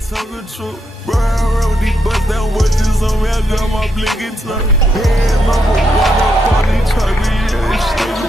tell the truth. Bro, I rode these bus down watches on me. I got my blinking tongue. Head number one up on these trucks. Yeah, it's nigga.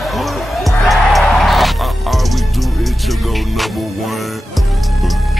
All we do is to go number one.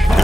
The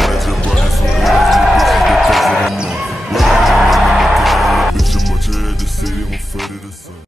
I'm.